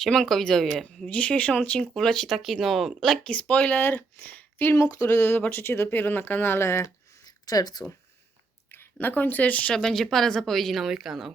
Siemanko widzowie, w dzisiejszym odcinku leci taki no lekki spoiler filmu, który zobaczycie dopiero na kanale w czerwcu. Na końcu jeszcze będzie parę zapowiedzi na mój kanał.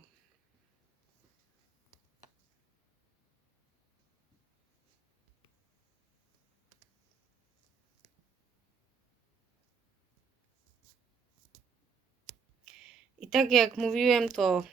I tak jak mówiłem, to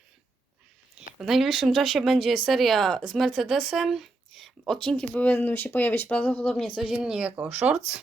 w najbliższym czasie będzie seria z Mercedesem. Odcinki będą się pojawiać prawdopodobnie codziennie jako shorts.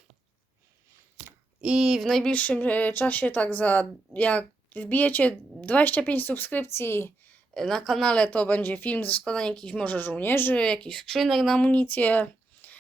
I w najbliższym e, czasie, tak za jak wbijecie 25 subskrypcji na kanale, to będzie film ze składaniem jakichś może żołnierzy, jakichś skrzynek na amunicję,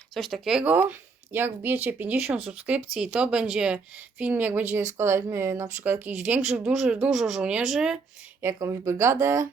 coś takiego. Jak wbijecie 50 subskrypcji, to będzie film, jak będzie składać e, na przykład jakichś większych, duży, dużo żołnierzy, jakąś brygadę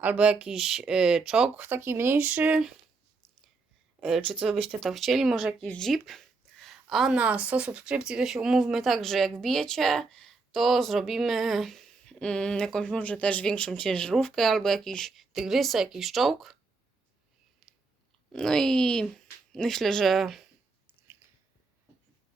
albo jakiś y, czołg taki mniejszy, y, czy co byście tam chcieli, może jakiś jeep. A na 100 subskrypcji to się umówmy tak, że jak wbijecie, to zrobimy mm, jakąś może też większą ciężarówkę, albo jakiś tygrysa, jakiś czołg. No i myślę, że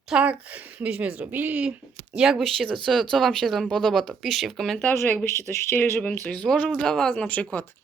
tak byśmy zrobili. Jakbyście co, co Wam się tam podoba, to piszcie w komentarzu. Jakbyście coś chcieli, żebym coś złożył dla Was, na przykład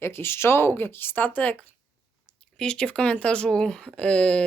jakiś czołg, jakiś statek. Piszcie w komentarzu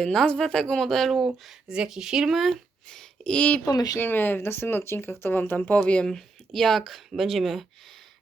yy, nazwę tego modelu, z jakiej firmy i pomyślimy w następnych odcinkach, to Wam tam powiem, jak będziemy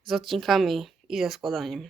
z odcinkami i ze składaniem.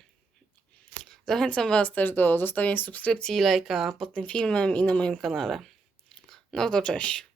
Zachęcam Was też do zostawienia subskrypcji i lajka pod tym filmem i na moim kanale. No to cześć.